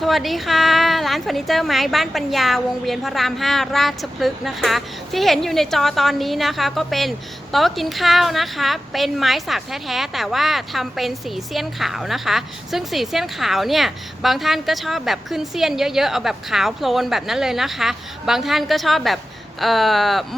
สวัสดีค่ะ ร้านเฟอร์นิเจอร์ไม้บ้านปัญญาวงเวียนพระราม 5 ราชพฤกษ์นะคะ ที่เห็นอยู่ในจอตอนนี้นะคะ ก็เป็นโต๊ะกินข้าวนะคะ เป็นไม้สักแท้ๆแต่ว่าทำเป็นสีเสี้ยนขาวนะคะ ซึ่งสีเสี้ยนขาวเนี่ยบางท่านก็ชอบแบบขึ้นเสี้ยนเยอะๆเอาแบบขาวโพลนแบบนั้นเลยนะคะ บางท่านก็ชอบแบบ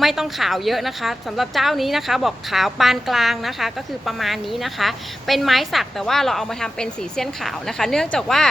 ไม่ต้องขาวเยอะนะคะสำหรับเจ้านี้นะคะ บอกขาวปานกลางนะคะ ก็คือประมาณนี้นะคะ เป็นไม้สักแต่ว่าเราเอามาทำเป็นสีเสี้ยนขาวนะคะ เนื่องจากว่า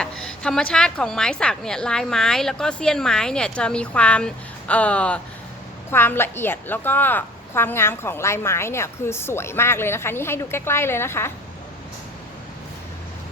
ธรรมชาติของไม้สักเนี่ยลายไม้แล้วก็เสี้ยนไม้เนี่ยจะมีความความละเอียดแล้วก็ความงามของลายไม้เนี่ยคือสวยมากเลยนะคะ นี่ให้ดูใกล้ๆเลยนะคะ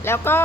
แล้วก็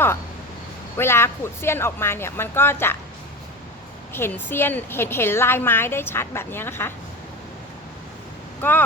เวลาขูดเสี้ยนออกมาเนี่ยมันก็จะ เห็นเสี้ยนเห็นเห็นลายไม้ได้ชัดแบบนี้นะคะ ก็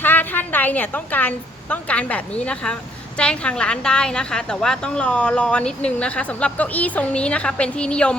ถ้าท่านใดเนี่ยต้องการต้องการแบบนี้นะคะ แจ้งทางร้านได้นะคะ แต่ว่าต้องรอรอนิดนึงนะคะสำหรับเก้าอี้ทรงนี้นะคะ เป็นที่นิยม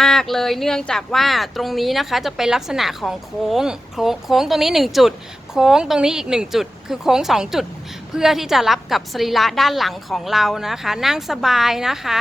มากเลยเนื่องจากว่าตรงนี้นะคะจะเป็นลักษณะของโค้งโค้งโค้งตรงนี้ 1 จุด โค้งตรงนี้อีก 1 จุด คือโค้ง 2 จุด เพื่อที่จะรับกับสรีระด้านหลังของเรานะคะ นั่งสบายนะคะ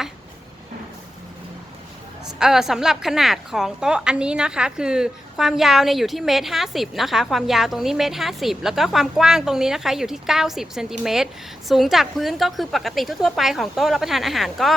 เอ่อสำหรับขนาดของโต๊ะอันนี้นะคะ คือความยาวเนี่ยอยู่ที่เมตรห้นะคะ ความยาวตรงนี้เมตรห้แล้วก็ความกว้างตรงนี้นะคะอยู่ที่ 90เซนติเมตรสูงจากพื้นก็คือปกติทั่วๆไปของโต๊ะรับประทานอาหารก็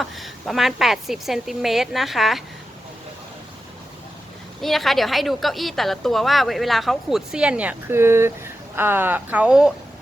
ประมาณ 80เซนติเมตรนะคะนี่นะคะเดี๋ยวให้ดูเก้าอี้แต่ละตัวว่าเวลาเขาขูดเสี้ยนเนี่ยคือเออเขา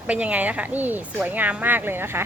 เป็นยังไงนะคะ นี่สวยงามมากเลยนะคะ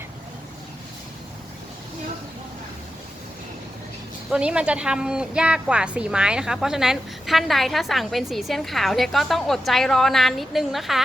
ตัวนี้มันจะทำยากกว่าสีไม้นะคะ เพราะฉะนั้นท่านใดถ้าสั่งเป็นสีเส้นขาวเนี่ยก็ต้องอดใจรอนานนิดนึงนะคะ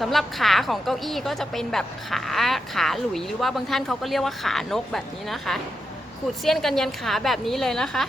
สำหรับขาของเก้าอี้ก็จะเป็นแบบขาขาหลุยหรือว่าบางท่านเขาก็เรียกว่าขานกแบบนี้นะคะ ขูดเสี้ยนกันยันขาแบบนี้เลยนะคะ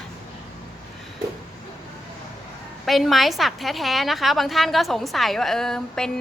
เป็นไม้สักแท้ๆนะคะ บางท่านก็สงสัยว่าเออเป็น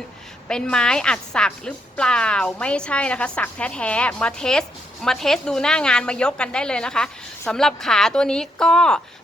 เป็นไม้อัดสักหรือเปล่าไม่ใช่นะคะ สักแท้ๆมาเทส มาเทสดูหน้างานมายกกันได้เลยนะคะสำหรับขาตัวนี้ก็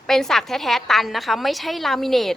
เป็นสักแท้ๆตันนะคะ ไม่ใช่ลามิเนต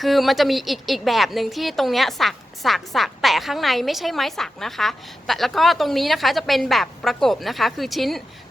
คือมันจะมีอีกอีกแบบหนึ่งที่ตรงเนี้ยสักสักสักแต่ข้างในไม่ใช่ไม้สักนะคะ แต่แล้วก็ตรงนี้นะคะจะเป็นแบบประกบนะคะ คือชิ้น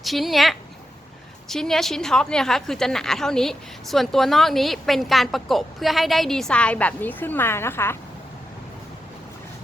ชิ้นเนี้ยชิ้นเนี้ยชิ้นท็อปเนี่ยคะคือจะหนาเท่านี้ ส่วนตัวนอกนี้เป็นการประกบเพื่อให้ได้ดีไซน์แบบนี้ขึ้นมานะคะ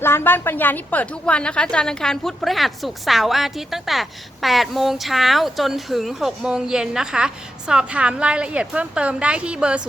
ร้านบ้านปัญญานี่เปิดทุกวันนะคะจันทร์อังคารพุธพฤหัสศุกร์เสาร์อาทิตย์ตั้งแต่ 8 โมงเช้าจนถึง 6 โมงเย็นนะคะ สอบถามรายละเอียดเพิ่มเติมได้ที่เบอร์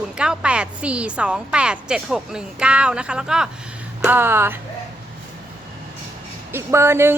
0984287619 นะคะ แล้วก็อีกเบอร์หนึ่ง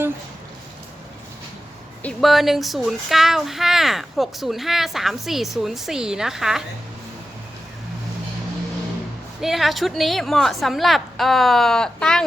อีกเบอร์หนึ่ง0 9 5 6 0 5 3 4 0 4 นะคะ นี่นะคะ ชุดนี้เหมาะสำหรับตั้ง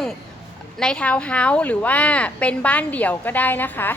ในทาวน์เฮาส์หรือว่าเป็นบ้านเดี่ยวก็ได้นะคะ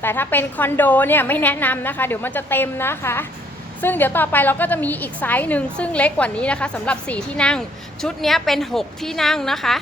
แต่ถ้าเป็นคอนโดเนี่ยไม่แนะนำนะคะ เดี๋ยวมันจะเต็มนะคะ ซึ่งเดี๋ยวต่อไปเราก็จะมีอีกไซส์หนึ่งซึ่งเล็กกว่านี้นะคะสำหรับ 4 ที่นั่ง ชุดนี้เป็น 6 ที่นั่งนะคะ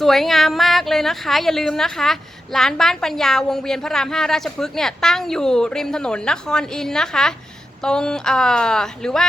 สวยงามมากเลยนะคะ อย่าลืมนะคะ ร้านบ้านปัญญาวงเวียนพระราม 5 ราชพฤกษ์เนี่ยตั้งอยู่ริมถนนนครอินนะคะ ตรงเอ่อหรือว่า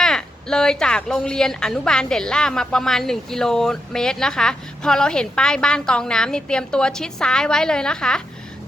เลยจากโรงเรียนอนุบาลเด่นล่ามาประมาณ 1 กิโลเมตรนะคะ พอเราเห็นป้ายบ้านกองน้ำนี่เตรียมตัวชิดซ้ายไว้เลยนะคะ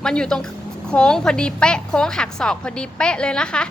มันอยู่ตรงโค้งพอดีเป๊ะโค้งหักศอกพอดีเป๊ะเลยนะคะ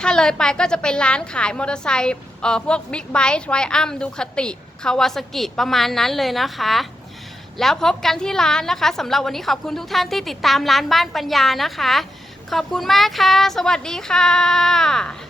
ถ้าเลยไปก็จะเป็นร้านขายมอเตอร์ไซค์เอ่อพวกบิ๊กไบค์ทริอัมดูคติคาวาซากิประมาณนั้นเลยนะคะแล้วพบกันที่ร้านนะคะสำหรับวันนี้ขอบคุณทุกท่านที่ติดตามร้านบ้านปัญญานะคะ ขอบคุณมากค่ะ สวัสดีค่ะ